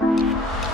Música